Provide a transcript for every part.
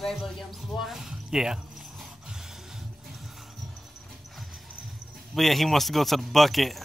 You able to get him some water? Yeah. But yeah, he wants to go to the bucket.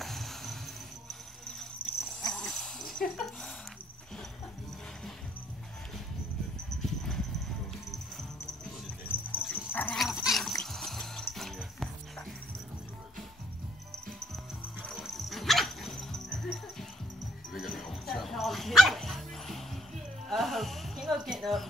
Oh, Kingo's getting up.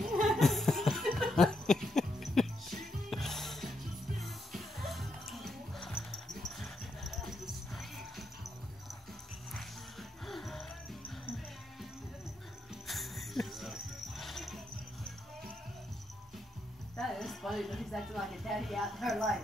that is funny, but he's acting like a daddy out there like,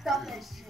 stop that shit.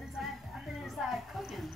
Inside, I've been inside cooking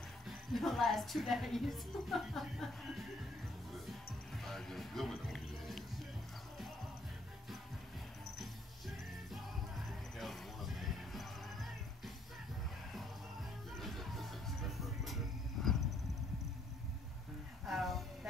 the last two days.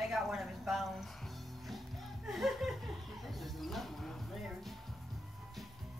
They got one of his bones. There's another one up there.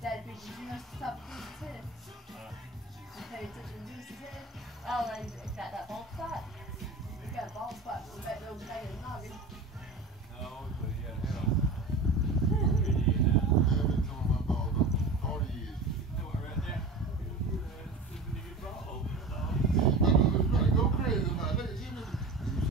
You must stop his tits. Uh. I tell to touching his tits. Oh, and